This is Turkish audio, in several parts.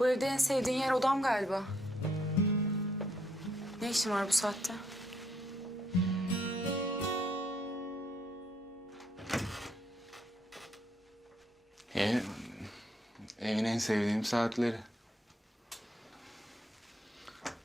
Bu evde en sevdiğin yer odam galiba. Ne işin var bu saatte? Ev, evin en sevdiğim saatleri.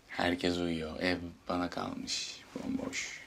Herkes uyuyor. Ev bana kalmış. Bomboş.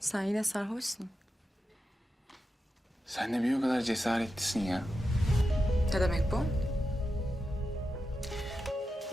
Sen yine sarhoşsun. Sen de bir o kadar cesaretlisin ya. Ne demek bu?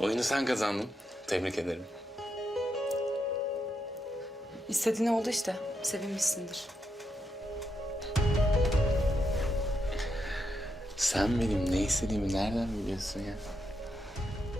Oyunu sen kazandın. Tebrik ederim. İstediğin oldu işte. Sevinmişsindir. Sen benim ne istediğimi nereden biliyorsun ya?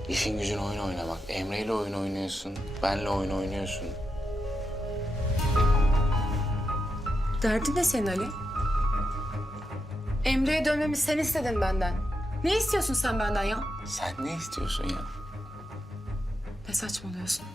İşin gücün oyun oynamak. Emre'yle oyun oynuyorsun. Benle oyun oynuyorsun. Derdin ne senin Ali? Emre'ye dönmemi sen istedin benden. Ne istiyorsun sen benden ya? Sen ne istiyorsun ya? Ne saçmalıyorsun?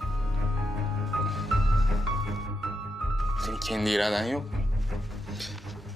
Senin kendi iraden yok mu?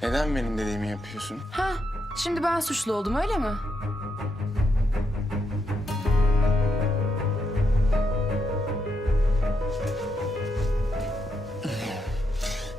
Neden benim dediğimi yapıyorsun? Ha, şimdi ben suçlu oldum öyle mi?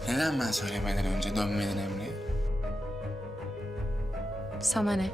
Neden ben söylemeden önce dönmedin Emre'ye? Sana ne?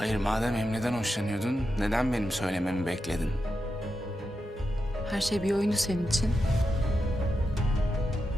Hayır madem Emre'den hoşlanıyordun neden benim söylememi bekledin? Her şey bir oyundu senin için.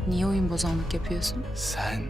Niye oyun bozanlık yapıyorsun? Sen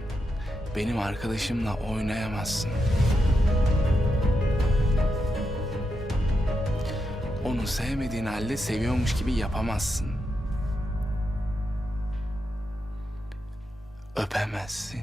benim arkadaşımla oynayamazsın. Onu sevmediğin halde seviyormuş gibi yapamazsın. Öpemezsin.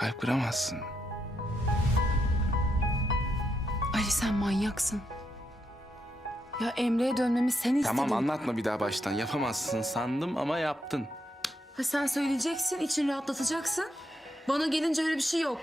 Kalp kıramazsın. Ali sen manyaksın. Ya Emre'ye dönmemi sen istedin. Tamam anlatma bir daha baştan. Yapamazsın sandım ama yaptın. Ha sen söyleyeceksin, için rahatlatacaksın. Bana gelince öyle bir şey yok.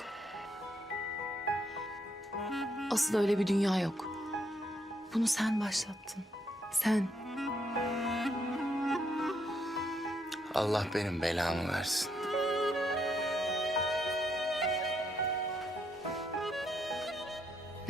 Asıl öyle bir dünya yok. Bunu sen başlattın. Sen. Allah benim belamı versin.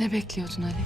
Ne bekliyordun Ali?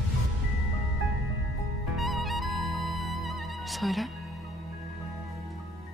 Söyle.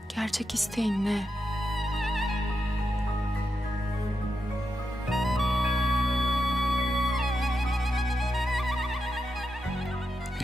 Gerçek isteğin ne?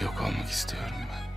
Yok olmak istiyorum ben.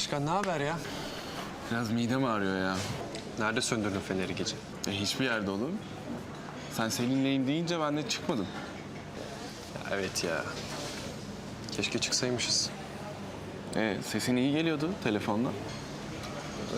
Başkan ne haber ya? Biraz midem ağrıyor ya. Nerede söndürdün feneri gece? E, hiçbir yerde olur. Sen seninleyim deyince ben de çıkmadım. Ya evet ya. Keşke çıksaymışız. E, sesin iyi geliyordu telefonda.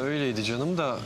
Öyleydi canım da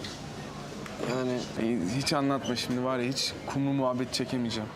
yani E, hiç anlatma şimdi var ya hiç kumlu muhabbet çekemeyeceğim.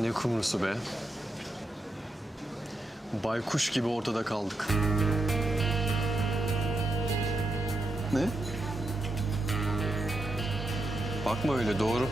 ne kumrusu be. Baykuş gibi ortada kaldık. Ne? Bakma öyle doğru.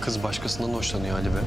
Kız başkasından hoşlanıyor Ali be.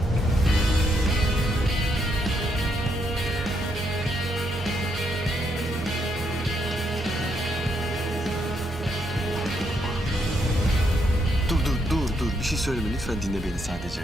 Dur dur dur dur. Bir şey söyleme lütfen dinle beni sadece.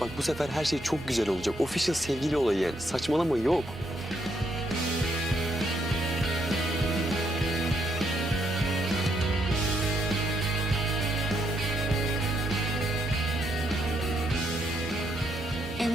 Bak bu sefer her şey çok güzel olacak. Official sevgili olayı yani. Saçmalama yok.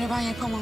Emre ben yapamam.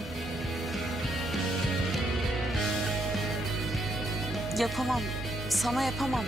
Yapamam. Sana yapamam.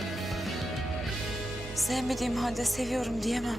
Sevmediğim halde seviyorum diyemem.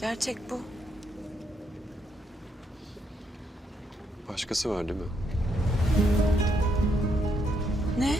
Gerçek bu. Başkası var değil mi? Ne?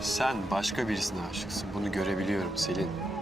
Sen başka birisine aşıksın. Bunu görebiliyorum Selin.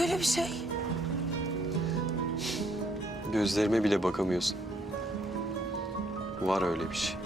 Öyle bir şey. Gözlerime bile bakamıyorsun. Var öyle bir şey.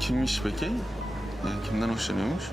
Kimmiş peki? Yani kimden hoşlanıyormuş?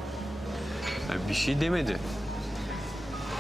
Yani bir şey demedi.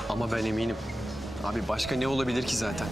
Ama ben eminim. Abi başka ne olabilir ki zaten?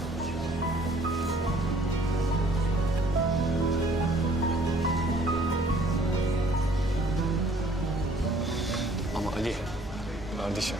Kardeşim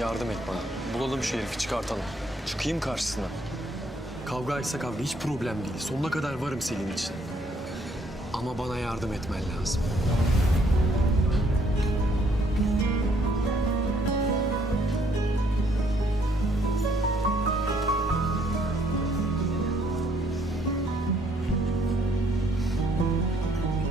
yardım et bana. Bulalım şu herifi çıkartalım. Çıkayım karşısına. Kavga etse kavga hiç problem değil. Sonuna kadar varım senin için. Ama bana yardım etmen lazım.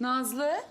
Nazlı.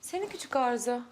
Seni küçük arıza.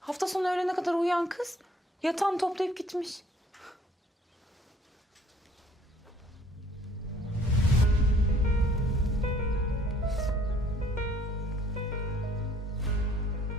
Hafta sonu öğlene kadar uyuyan kız. Yatağını toplayıp gitmiş.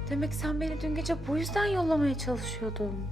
Demek sen beni dün gece bu yüzden yollamaya çalışıyordun.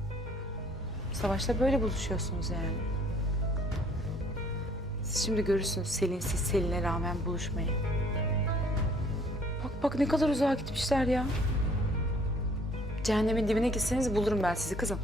Savaşta böyle buluşuyorsunuz yani. Siz şimdi görürsünüz Selin'siz Selin'e rağmen buluşmayı. Bak bak ne kadar uzağa gitmişler ya. Cehennemin dibine gitseniz bulurum ben sizi kızım.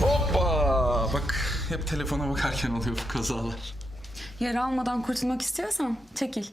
Hoppa! Bak hep telefona bakarken oluyor bu kazalar. Yara almadan kurtulmak istiyorsan çekil.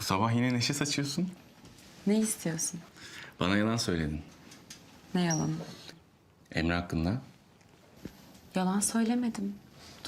Bu sabah yine neşe saçıyorsun. Ne istiyorsun? Bana yalan söyledin. Ne yalanı? Emre hakkında. Yalan söylemedim.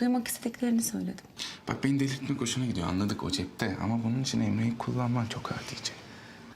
Duymak istediklerini söyledim. Bak beni delirtmek hoşuna gidiyor anladık o cepte. Ama bunun için Emre'yi kullanman çok diyecek.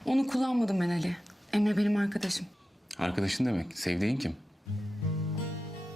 Onu kullanmadım ben Ali. Emre benim arkadaşım. Arkadaşın demek. Sevdiğin kim?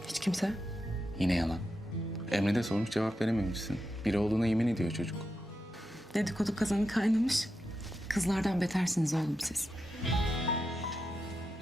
Hiç kimse. Yine yalan. Emre de sormuş cevap verememişsin. Biri olduğuna yemin ediyor çocuk. Dedikodu kazanı kaynamış. Kızlardan betersiniz oğlum siz.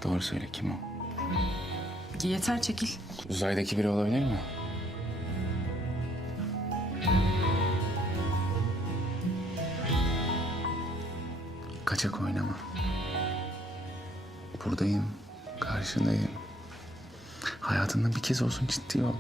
Doğru söyle kim o? Yeter çekil. Uzaydaki biri olabilir mi? Kaçak oynama. Buradayım, karşındayım. Hayatında bir kez olsun ciddi ol.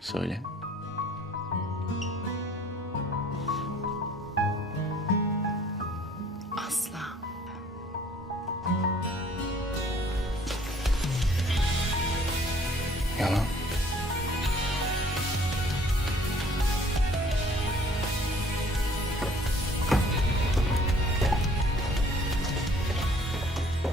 Söyle.